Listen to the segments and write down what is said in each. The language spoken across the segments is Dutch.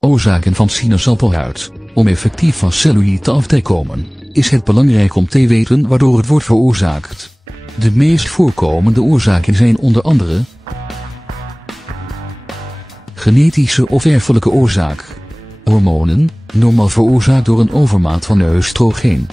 Oorzaken van sinaasappelhuid. Om effectief van cellulite af te komen, is het belangrijk om te weten waardoor het wordt veroorzaakt. De meest voorkomende oorzaken zijn onder andere genetische of erfelijke oorzaak, hormonen, normaal veroorzaakt door een overmaat van oestrogeen.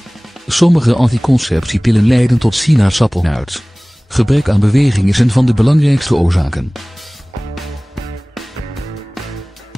Sommige anticonceptiepillen leiden tot sinaasappelhuid. Gebrek aan beweging is een van de belangrijkste oorzaken.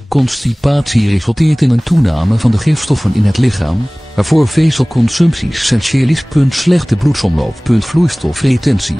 Constipatie resulteert in een toename van de gifstoffen in het lichaam, waarvoor vezelconsumptie essentieel is. Slechte bloedsomloop. Vloeistofretentie.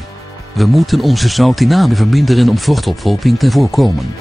We moeten onze zoutinname verminderen om vochtophoping te voorkomen.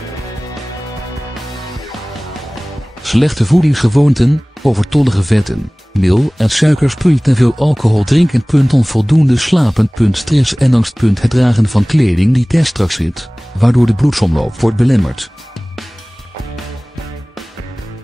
Slechte voedingsgewoonten, overtollige vetten, meel en suikers. Te veel alcohol drinken. Onvoldoende slapen. Stress en angst. Het dragen van kleding die te strak zit, waardoor de bloedsomloop wordt belemmerd.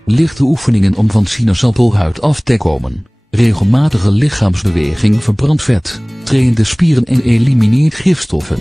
Lichte oefeningen om van sinaasappelhuid af te komen. Regelmatige lichaamsbeweging verbrandt vet, traint de spieren en elimineert gifstoffen.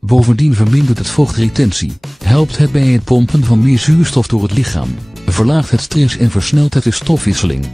Bovendien vermindert het vochtretentie, helpt het bij het pompen van meer zuurstof door het lichaam, verlaagt het stress en versnelt het de stofwisseling.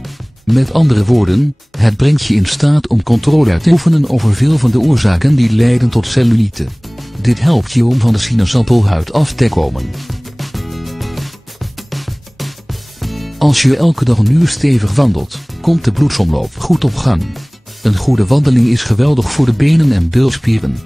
Met andere woorden, het brengt je in staat om controle uit te oefenen over veel van de oorzaken die leiden tot cellulite. Dit helpt je om van de sinaasappelhuid af te komen. Als je elke dag een uur stevig wandelt, komt de bloedsomloop goed op gang. Een goede wandeling is geweldig voor de benen en bilspieren.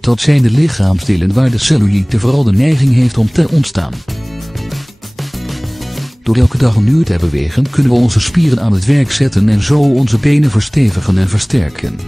Dat zijn de lichaamsdelen waar de cellulite vooral de neiging heeft om te ontstaan. Door elke dag een uur te bewegen kunnen we onze spieren aan het werk zetten en zo onze benen verstevigen en versterken.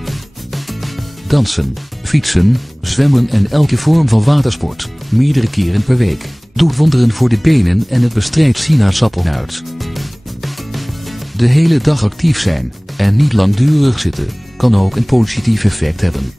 Dansen, fietsen, zwemmen en elke vorm van watersport, meerdere keren per week, doet wonderen voor de benen en het bestrijdt sinaasappelhuid. De hele dag actief zijn, en niet langdurig zitten, kan ook een positief effect hebben.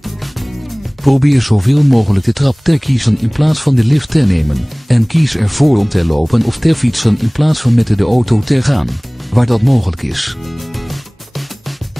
Probeer zoveel mogelijk de trap te kiezen in plaats van de lift te nemen, en kies ervoor om te lopen of te fietsen in plaats van met de auto te gaan, waar dat mogelijk is.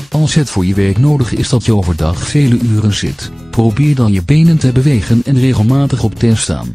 Als het voor je werk nodig is dat je overdag vele uren zit, probeer dan je benen te bewegen en regelmatig op te staan.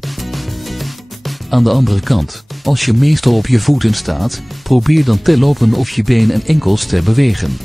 Aan de andere kant, als je meestal op je voeten staat, probeer dan te lopen of je been en enkels te bewegen.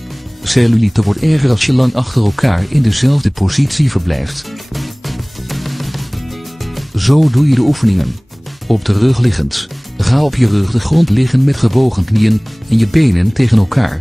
Cellulite wordt erger als je lang achter elkaar in dezelfde positie verblijft. Zo doe je de oefeningen. Op de rug liggend. Ga op je rug de grond liggen met gebogen knieën en je benen tegen elkaar.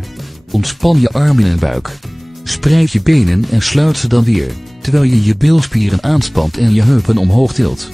Ontspan je armen en buik. Spreid je benen en sluit ze dan weer, terwijl je je bilspieren aanspant en je heupen omhoog tilt.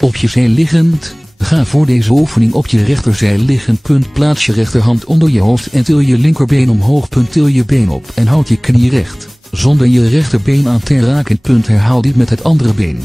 Op je zij liggend, ga voor deze oefening op je rechterzij liggen. Plaats je rechterhand onder je hoofd en til je linkerbeen omhoog. Til je been op en houd je knie recht, zonder je rechterbeen aan te raken. Herhaal dit met het andere been.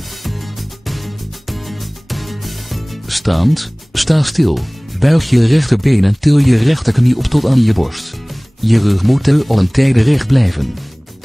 Staand, sta stil, buig je rechterbeen en til je rechterknie op tot aan je borst. Je rug moet te al een tijde recht blijven.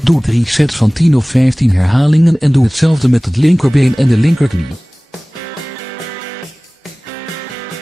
Doe drie sets van 10 of 15 herhalingen en doe hetzelfde met het linkerbeen en de linkerknie.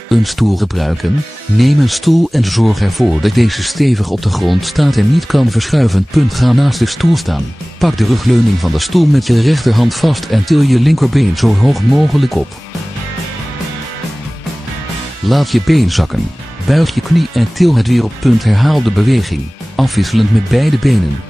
Een stoel gebruiken, neem een stoel en zorg ervoor dat deze stevig op de grond staat en niet kan verschuiven. Punt ga naast de stoel staan, pak de rugleuning van de stoel met je rechterhand vast en til je linkerbeen zo hoog mogelijk op. Laat je been zakken, buig je knie en til het weer op. Punt herhaal de beweging, afwisselend met beide benen.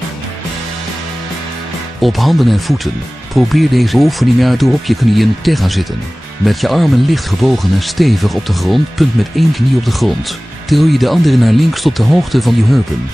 Op handen en voeten, probeer deze oefening uit door op je knieën te gaan zitten. Met je armen licht gebogen en stevig op de grond. Punt met één knie op de grond. Til je de andere naar links tot de hoogte van je heupen.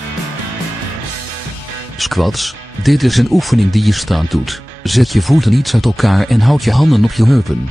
Squats. Dit is een oefening die je staand doet. Zet je voeten iets uit elkaar en houd je handen op je heupen.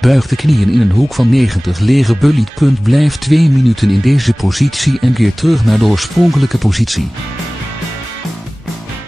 Buig de knieën in een hoek van 90 lege bullet. Punt blijf 2 minuten in deze positie en keer terug naar de oorspronkelijke positie.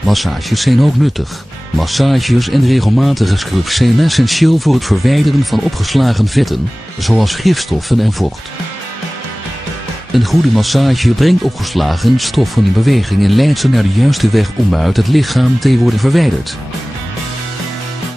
Massages zijn ook nuttig. Massages en regelmatige scrubs zijn essentieel voor het verwijderen van opgeslagen vetten, zoals gifstoffen en vocht. Een goede massage brengt opgeslagen stoffen in beweging en leidt ze naar de juiste weg om uit het lichaam te worden verwijderd.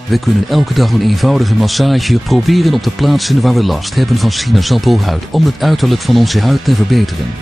We kunnen elke dag een eenvoudige massage proberen op de plaatsen waar we last hebben van sinaasappelhuid om het uiterlijk van onze huid te verbeteren.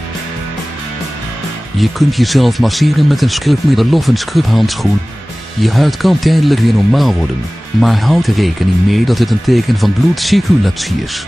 Je kunt jezelf masseren met een scrubmiddel of een scrubhandschoen. Je huid kan tijdelijk weer normaal worden, maar houd er rekening mee dat het een teken van bloedcirculatie is.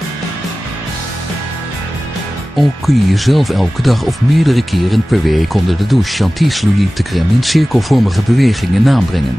Ook kun je jezelf elke dag of meerdere keren per week onder de douche anti-cellulite crème in cirkelvormige bewegingen aanbrengen.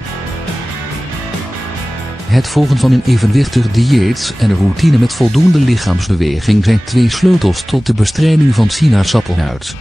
Het volgen van een evenwichtig dieet en een routine met voldoende lichaamsbeweging zijn twee sleutels tot de bestrijding van sinaasappelhuid.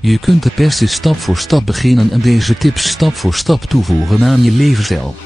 Je kunt het beste stap voor stap beginnen en deze tips stap voor stap toevoegen aan je levensstijl.